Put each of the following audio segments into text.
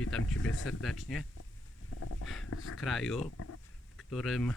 Witam Ciebie serdecznie z kraju, w którym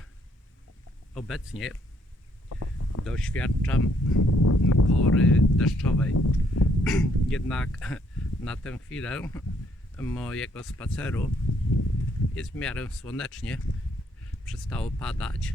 obecnie doświadczam pory deszczowej. Jednak na tę chwilę mojego spaceru jest w miarę słonecznie. Przestało padać.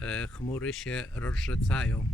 E, Chmury się rozrzecają.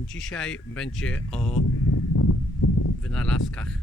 Dzisiaj będzie o wynalazkach.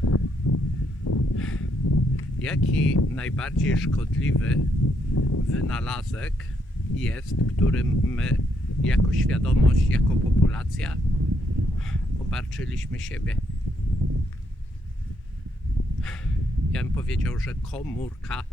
Jaki najbardziej szkodliwy wynalazek jest, którym my jako świadomość, jako populacja obarczyliśmy siebie? Ja bym powiedział, że komórka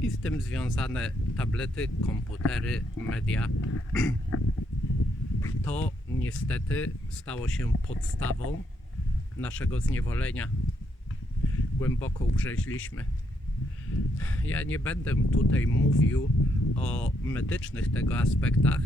i z tym związane tablety, komputery, media to niestety stało się podstawą naszego zniewolenia. Głęboko ugrzęźliśmy. Ja nie będę tutaj mówił o medycznych tego aspektach,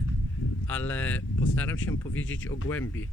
ale postaram się powiedzieć o głębi,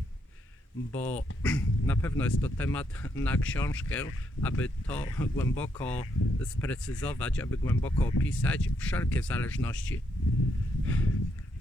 bo na pewno jest to temat na książkę, aby to głęboko sprecyzować, aby głęboko opisać wszelkie zależności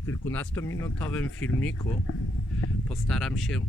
w kilkunastominutowym filmiku postaram się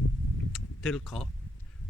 tylko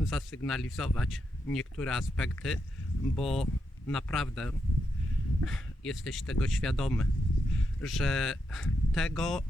zasygnalizować niektóre aspekty, bo naprawdę jesteś tego świadomy, że tego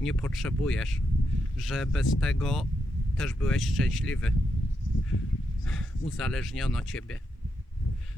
nie potrzebujesz, że bez tego też byłeś szczęśliwy. Uzależniono ciebie.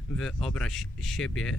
Wyobraź siebie,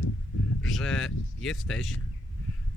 że jesteś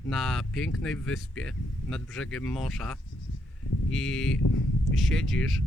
na pięknej wyspie nad brzegiem morza i siedzisz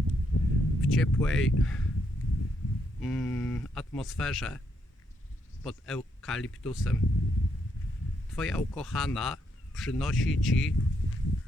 w ciepłej mm, atmosferze pod eukaliptusem. Twoja ukochana przynosi ci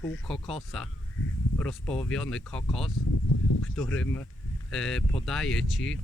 pół kokosa, rozpołowiony kokos, którym e, podaje ci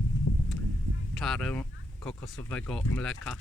czarę kokosowego mleka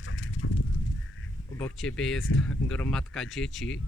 obok ciebie jest gromadka dzieci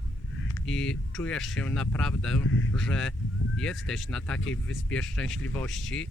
i czujesz się naprawdę, że jesteś na takiej wyspie szczęśliwości,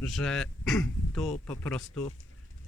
że tu po prostu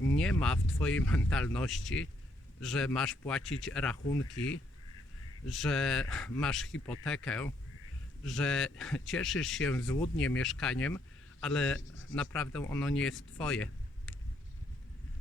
nie ma w twojej mentalności, że masz płacić rachunki, że masz hipotekę, że cieszysz się złudnie mieszkaniem, ale naprawdę ono nie jest twoje.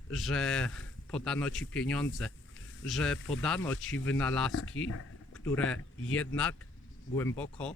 Że podano ci pieniądze, że podano ci wynalazki, które jednak głęboko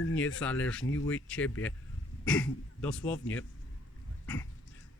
uniezależniły ciebie. Dosłownie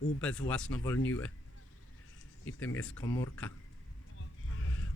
ubezwłasnowolniły. I tym jest komórka.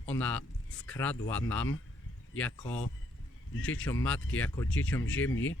Ona skradła nam jako dzieciom matki, jako dzieciom ziemi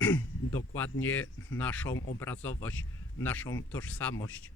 dokładnie naszą obrazowość, naszą tożsamość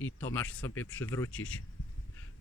i to masz sobie przywrócić.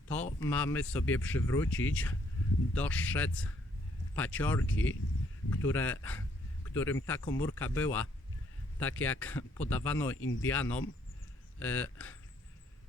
To mamy sobie przywrócić, dostrzec paciorki, które, którym ta komórka była. Tak jak podawano Indianom e,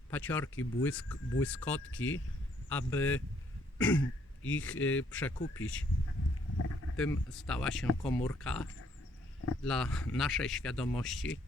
paciorki, błysk, błyskotki, aby ich e, przekupić. Tym stała się komórka dla naszej świadomości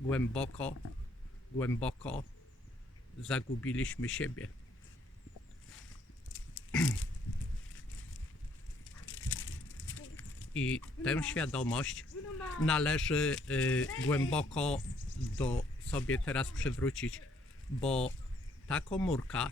głęboko, głęboko zagubiliśmy siebie. I tę świadomość należy y, głęboko do sobie teraz przywrócić, bo ta komórka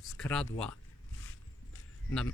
skradła nam,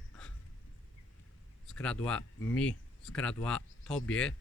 skradła mi, skradła tobie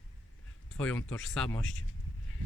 twoją tożsamość,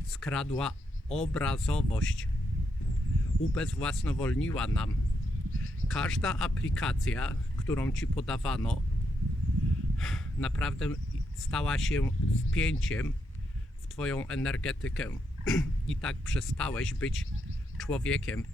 skradła obrazowość ubezwłasnowolniła nam. Każda aplikacja, którą ci podawano, naprawdę stała się wpięciem w Twoją energetykę. I tak przestałeś być człowiekiem.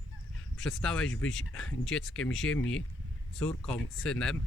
Przestałeś być dzieckiem ziemi, córką, synem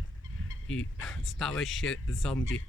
i stałeś się zombie.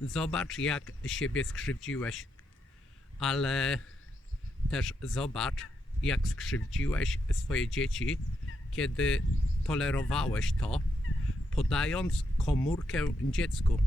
Zobacz, jak siebie skrzywdziłeś, ale też zobacz, jak skrzywdziłeś swoje dzieci, kiedy tolerowałeś to, podając komórkę dziecku.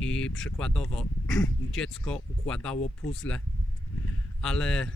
i przykładowo dziecko układało puzzle, ale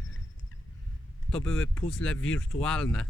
to były puzzle wirtualne.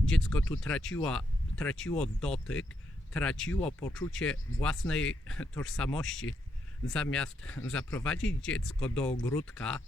Dziecko tu traciło, traciło dotyk, traciło poczucie własnej tożsamości. Zamiast zaprowadzić dziecko do ogródka,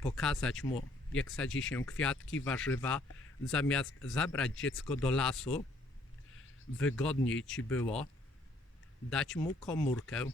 pokazać mu, jak sadzi się kwiatki, warzywa, zamiast zabrać dziecko do lasu, wygodniej ci było dać mu komórkę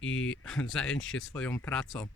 i zająć się swoją pracą,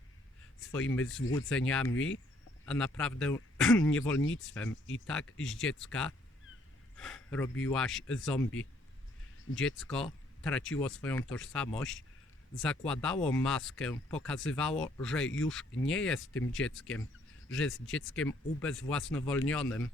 swoimi złudzeniami, a naprawdę niewolnictwem. I tak z dziecka robiłaś zombie. Dziecko traciło swoją tożsamość, zakładało maskę, pokazywało, że już nie jest tym dzieckiem, że jest dzieckiem ubezwłasnowolnionym,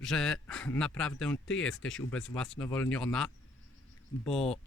że naprawdę ty jesteś ubezwłasnowolniona, bo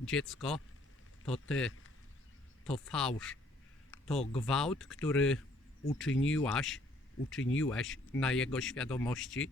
dziecko to ty, to fałsz, to gwałt, który uczyniłaś, uczyniłeś na jego świadomości,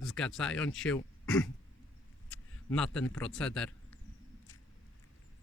zgadzając się na ten proceder.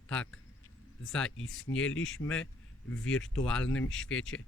Tak, zaistnieliśmy w wirtualnym świecie.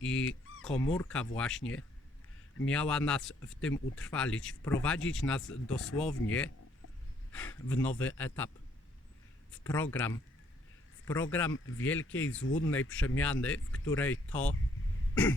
I komórka właśnie miała nas w tym utrwalić, wprowadzić nas dosłownie w nowy etap, w program, w program wielkiej, złudnej przemiany, w której to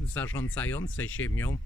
zarządzające ziemią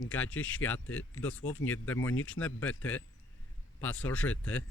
gadzie światy, dosłownie demoniczne byty, pasożyty,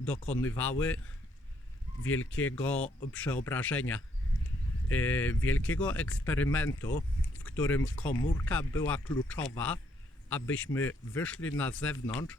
dokonywały wielkiego przeobrażenia, wielkiego eksperymentu, w którym komórka była kluczowa, abyśmy wyszli na zewnątrz,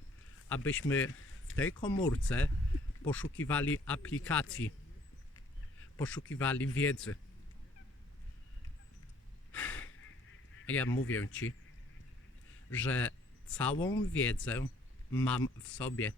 abyśmy w tej komórce poszukiwali aplikacji, poszukiwali wiedzy. Ja mówię Ci, że całą wiedzę mam w sobie.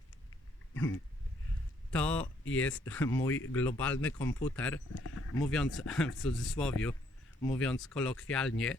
To jest mój globalny komputer, mówiąc w cudzysłowie, mówiąc kolokwialnie,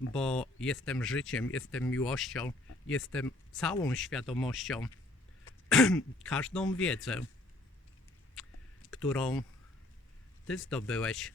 bo jestem życiem, jestem miłością, jestem całą świadomością. Każdą wiedzę, którą Ty zdobyłeś,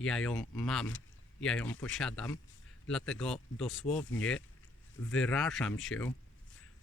ja ją mam, ja ją posiadam, dlatego dosłownie wyrażam się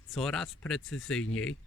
coraz precyzyjniej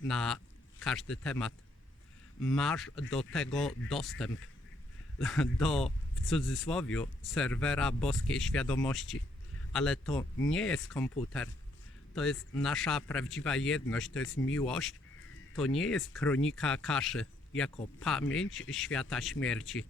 na każdy temat. Masz do tego dostęp do w cudzysłowie serwera boskiej świadomości, ale to nie jest komputer. To jest nasza prawdziwa jedność, to jest miłość, to nie jest kronika kaszy jako pamięć świata śmierci.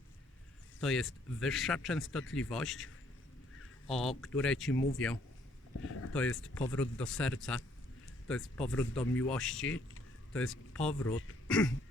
To jest wyższa częstotliwość, o której Ci mówię. To jest powrót do serca, to jest powrót do miłości, to jest powrót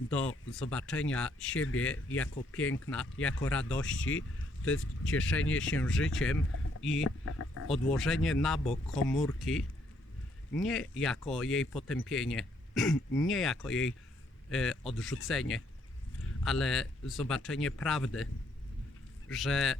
do zobaczenia siebie jako piękna, jako radości. To jest cieszenie się życiem i odłożenie na bok komórki nie jako jej potępienie, nie jako jej e, odrzucenie, ale zobaczenie prawdy, że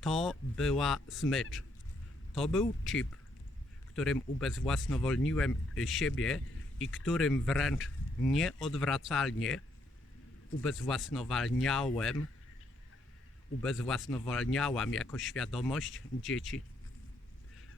to była smycz, to był chip, którym ubezwłasnowolniłem y, siebie i którym wręcz nieodwracalnie ubezwłasnowalniałem, ubezwłasnowolniałam jako świadomość dzieci.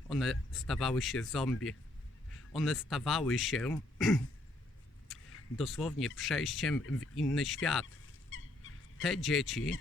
One stawały się zombie. One stawały się dosłownie przejściem w inny świat. Te dzieci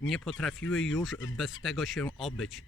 nie potrafiły już bez tego się obyć.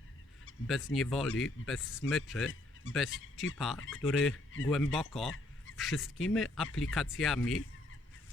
Bez niewoli, bez smyczy, bez chipa, który głęboko wszystkimi aplikacjami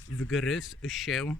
wgryzł się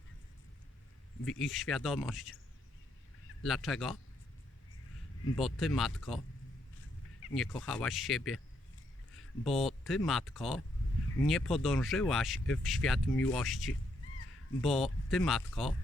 w ich świadomość. Dlaczego? Bo ty, matko, nie kochałaś siebie. Bo ty, matko, nie podążyłaś w świat miłości. Bo ty, matko,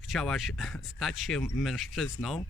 chciałaś stać się mężczyzną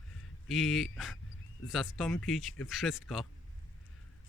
i zastąpić wszystko.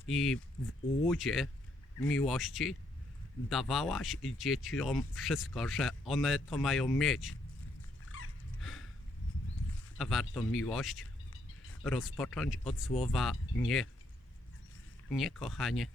I w ułudzie miłości dawałaś dzieciom wszystko, że one to mają mieć. A warto miłość rozpocząć od słowa nie. Nie, kochanie.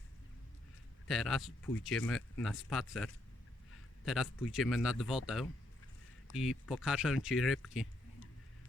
Teraz pójdziemy na spacer. Teraz pójdziemy nad wodę i pokażę Ci rybki.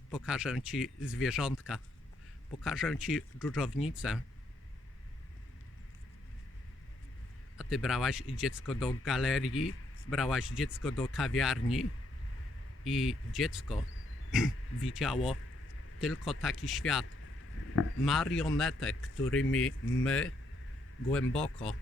Pokażę Ci zwierzątka. Pokażę Ci dżdżownicę. A Ty brałaś dziecko do galerii, brałaś dziecko do kawiarni i dziecko widziało tylko taki świat marionetek, którymi my głęboko,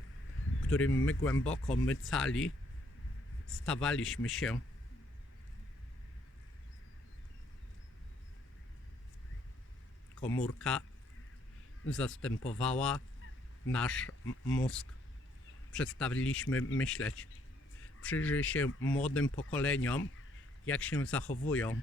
którym my głęboko mycali, stawaliśmy się. Komórka zastępowała nasz mózg. Przestawiliśmy myśleć. Przyjrzyj się młodym pokoleniom, jak się zachowują,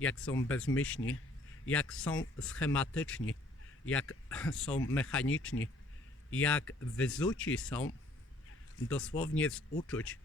jak są bezmyślni, jak są schematyczni, jak są mechaniczni, jak wyzuci są dosłownie z uczuć,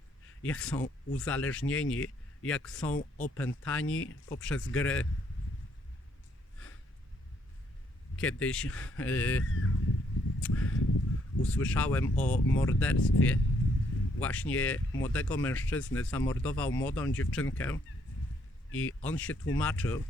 jak są uzależnieni, jak są opętani poprzez gry. Kiedyś yy, usłyszałem o morderstwie właśnie młodego mężczyzny, zamordował młodą dziewczynkę i on się tłumaczył,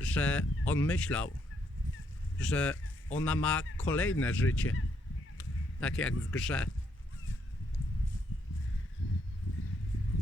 że on myślał, że ona ma kolejne życie, tak jak w grze.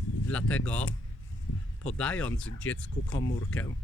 Dlatego, podając dziecku komórkę,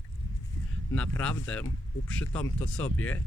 naprawdę uprzytom to sobie,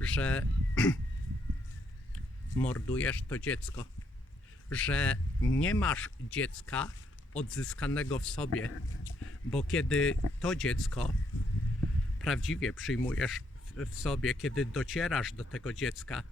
że mordujesz to dziecko, że nie masz dziecka odzyskanego w sobie, bo kiedy to dziecko prawdziwie przyjmujesz w- sobie, kiedy docierasz do tego dziecka,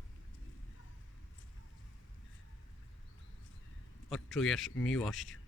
odczujesz miłość.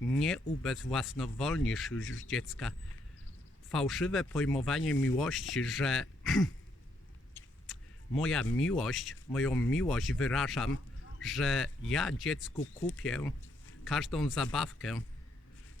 Nie ubezwłasnowolnisz już dziecka. Fałszywe pojmowanie miłości, że moja miłość, moją miłość wyrażam, że ja dziecku kupię każdą zabawkę,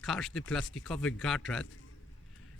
każdy plastikowy gadżet,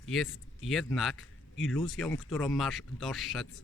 jest jednak iluzją, którą masz dostrzec,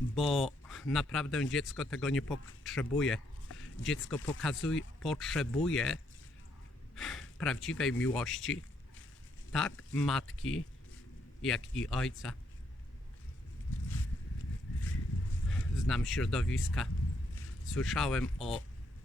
bo naprawdę dziecko tego nie potrzebuje. Dziecko pokazuje, potrzebuje prawdziwej miłości, tak matki, jak i ojca. Znam środowiska. Słyszałem o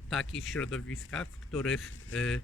takich środowiskach, w których y,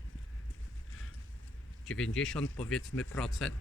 90 powiedzmy procent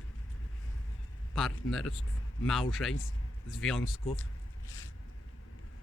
partnerstw, małżeństw, związków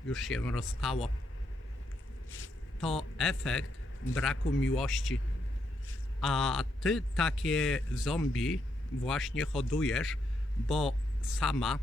już się rozstało. To efekt braku miłości. A ty takie zombie właśnie hodujesz, bo sama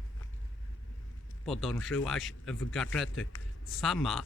podążyłaś w gadżety. Sama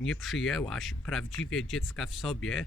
nie przyjęłaś prawdziwie dziecka w sobie,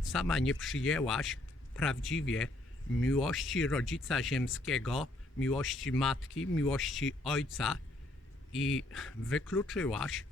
sama nie przyjęłaś prawdziwie miłości rodzica ziemskiego, miłości matki, miłości ojca i wykluczyłaś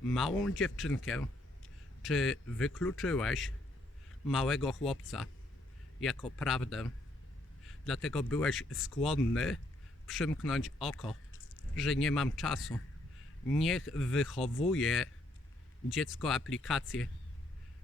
małą dziewczynkę, czy wykluczyłeś małego chłopca jako prawdę. Dlatego byłeś skłonny przymknąć oko, że nie mam czasu. Niech wychowuje dziecko aplikację.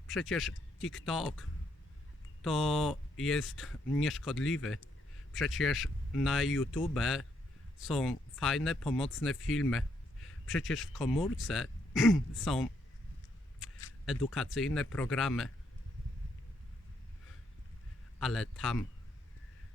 Przecież TikTok to jest nieszkodliwy. Przecież na YouTube są fajne, pomocne filmy. Przecież w komórce są edukacyjne programy. Ale tam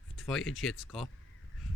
w Twoje dziecko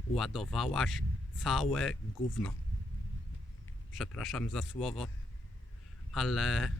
ładowałaś całe gówno. Przepraszam za słowo, ale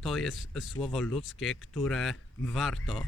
to jest słowo ludzkie, które warto,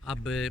aby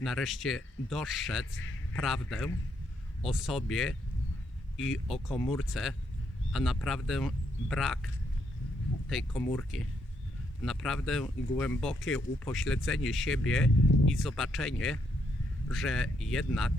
nareszcie dostrzec prawdę o sobie i o komórce, a naprawdę brak tej komórki. Naprawdę głębokie upośledzenie siebie i zobaczenie, że jednak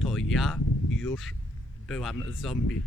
to ja już byłam zombie,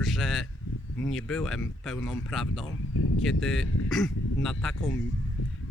że nie byłem pełną prawdą, kiedy na taką,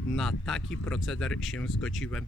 na taki proceder się zgodziłem.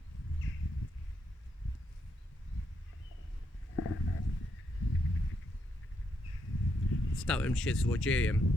Stałem się złodziejem,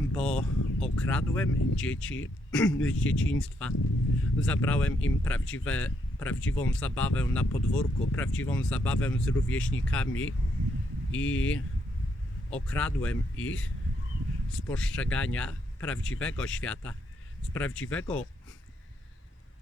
bo okradłem dzieci z dzieciństwa. Zabrałem im prawdziwe, prawdziwą zabawę na podwórku, prawdziwą zabawę z rówieśnikami i okradłem ich z postrzegania prawdziwego świata, z prawdziwego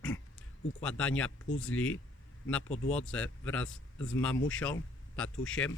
układania puzli na podłodze wraz z mamusią, tatusiem,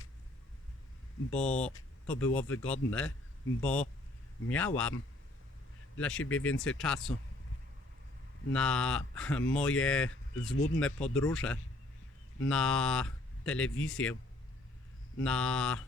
bo to było wygodne, bo miałam dla siebie więcej czasu na moje złudne podróże, na telewizję, na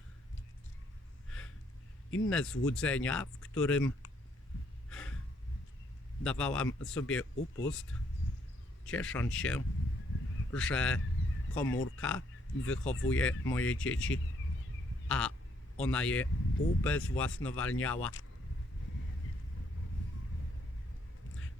inne złudzenia, w którym dawałam sobie upust, ciesząc się, że komórka wychowuje moje dzieci, a ona je ubezwłasnowalniała.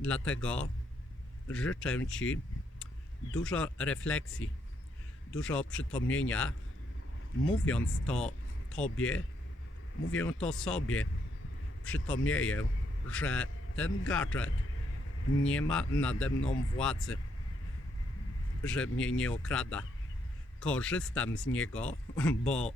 Dlatego życzę Ci dużo refleksji, dużo przytomnienia, mówiąc to Tobie, mówię to sobie, przytomnieję, że ten gadżet nie ma nade mną władzy, że mnie nie okrada. Korzystam z niego, bo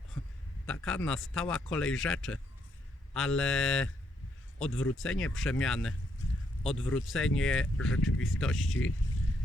taka nastała kolej rzeczy, ale odwrócenie przemiany, odwrócenie rzeczywistości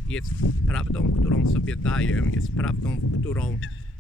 jest prawdą, którą sobie daję, jest prawdą, w, którą,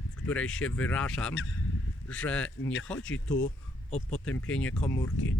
w której się wyrażam, że nie chodzi tu o potępienie komórki.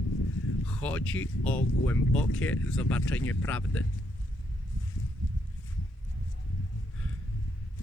Chodzi o głębokie zobaczenie prawdy.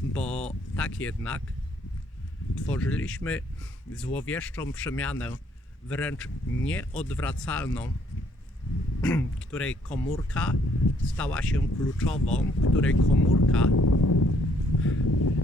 Bo tak jednak tworzyliśmy złowieszczą przemianę, wręcz nieodwracalną, której komórka stała się kluczową, której komórka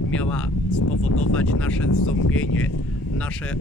miała spowodować nasze zząbienie, nasze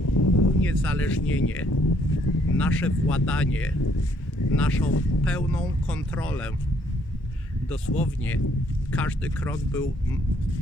uniezależnienie, nasze władanie, naszą pełną kontrolę. Dosłownie każdy krok był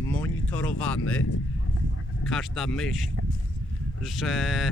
monitorowany, każda myśl, że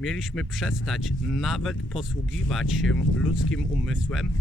mieliśmy przestać nawet posługiwać się ludzkim umysłem,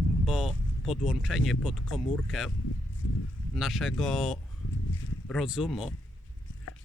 bo podłączenie pod komórkę naszego rozumu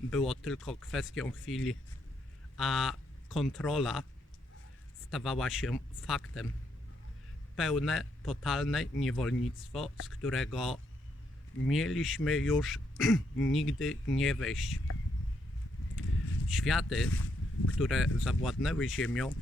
było tylko kwestią chwili, a kontrola stawała się faktem. Pełne, totalne niewolnictwo, z którego mieliśmy już nigdy nie wejść. Światy, które zawładnęły Ziemią,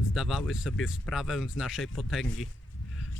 zdawały sobie sprawę z naszej potęgi.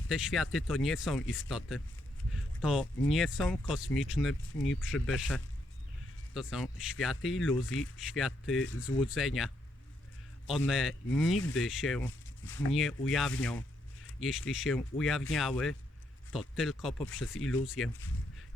Te światy to nie są istoty, to nie są kosmiczni przybysze. To są światy iluzji, światy złudzenia. One nigdy się nie ujawnią. Jeśli się ujawniały, to tylko poprzez iluzję,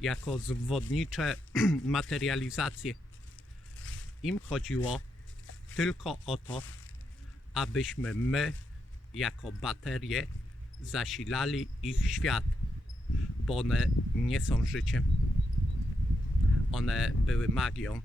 jako zwodnicze materializacje. Im chodziło tylko o to, abyśmy my, jako baterie, zasilali ich świat, bo one nie są życiem. One były magią.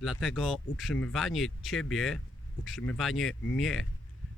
Dlatego utrzymywanie Ciebie, utrzymywanie mnie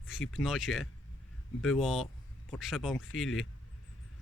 w hipnozie było potrzebą chwili,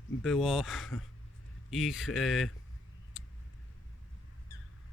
było ich e,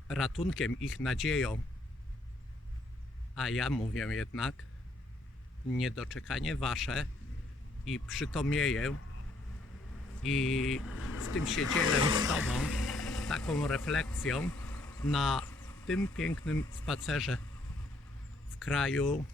ratunkiem, ich nadzieją. A ja mówię jednak, niedoczekanie Wasze i przytomieję i w tym się dzielę z Tobą taką refleksją na tym pięknym spacerze w kraju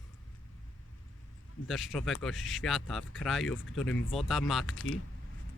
deszczowego świata, w kraju, w którym woda matki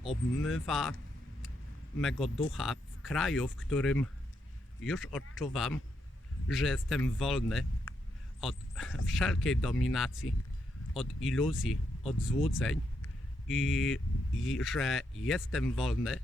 obmywa mego ducha, w kraju, w którym już odczuwam, że jestem wolny od wszelkiej dominacji, od iluzji, od złudzeń i, i że jestem wolny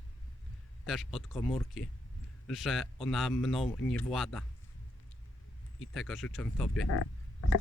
też od komórki, że ona mną nie włada. I tego życzę Tobie.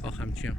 Kocham Cię.